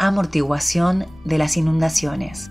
amortiguación de las inundaciones.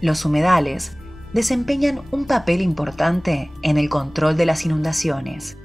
Los humedales desempeñan un papel importante en el control de las inundaciones.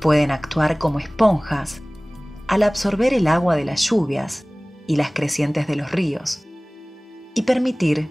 Pueden actuar como esponjas al absorber el agua de las lluvias y las crecientes de los ríos y permitir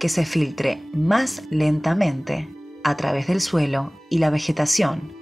que se filtre más lentamente a través del suelo y la vegetación,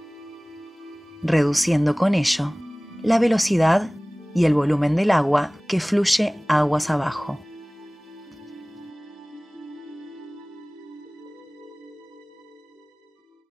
reduciendo con ello la velocidad y el volumen del agua que fluye aguas abajo.